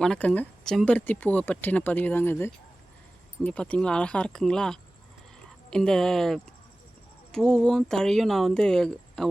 வணக்கங்க. செம்பருத்தி பூவை பற்றின பதிவு தாங்க இது. இங்கே பார்த்தீங்களா அழகாக இருக்குங்களா? இந்த பூவும் தழையும் நான் வந்து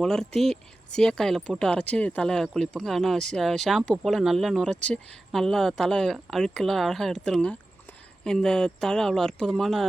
உலர்த்தி சீயக்காயில் போட்டு அரைச்சி தலை குளிப்பேங்க. ஆனால் ஷாம்பு போல் நல்லா நுரைச்சி நல்லா தலை அழுக்கெல்லாம் அழகாக எடுத்துருங்க. இந்த தழை அவ்வளோ அற்புதமான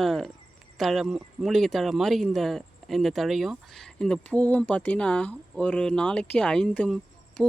தழை மூலிகை தழை மாதிரி இந்த இந்த தழையும் இந்த பூவும் பார்த்தீங்கன்னா ஒரு நாளைக்கு ஐந்து பூ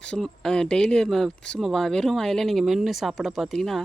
சும் டெய்லி சும்மா வா- வெறும் வாயில் நீங்கள் மென்று சாப்பிட பார்த்தீங்கன்னா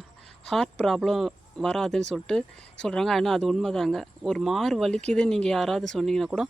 ஹார்ட் ப்ராப்ளம் வராதுன்னு சொல்லிட்டு சொல்கிறாங்க ஆனால் அது உண்மைதாங்க. ஒரு மாறு வலிக்குதுன்னு நீங்கள் யாராவது சொன்னீங்கன்னா கூட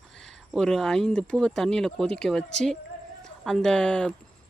ஒரு ஐந்து பூவை தண்ணியில் கொதிக்க வச்சு அந்த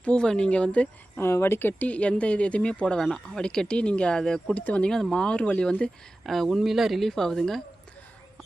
பூவை நீங்கள் வந்து வடிகட்டி எந்த இது எதுவுமே போட வேணாம். வடிகட்டி நீங்கள் அதை குடித்து வந்தீங்கன்னா அந்த மாறு வலி வந்து உண்மையில் ரிலீஃப் ஆகுதுங்க.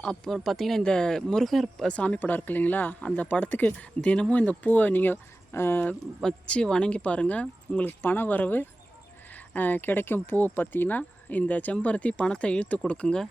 அப்புறம் பார்த்தீங்கன்னா இந்த முருகர் சாமி படம் இருக்கு இல்லைங்களா? அந்த படத்துக்கு தினமும் இந்த பூவை நீங்கள் வச்சு வணங்கி பாருங்கள் உங்களுக்கு பண வரவு கிடைக்கும் பூ பார்த்தீங்கன்னா இந்த செம்பருத்தி பணத்தை இழுத்து கொடுக்குங்க.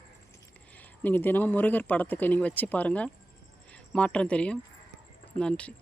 நீங்கள் தினமும் முருகர் படத்துக்கு நீங்கள் வச்சு பாருங்கள் மாற்றம் தெரியும். நன்றி.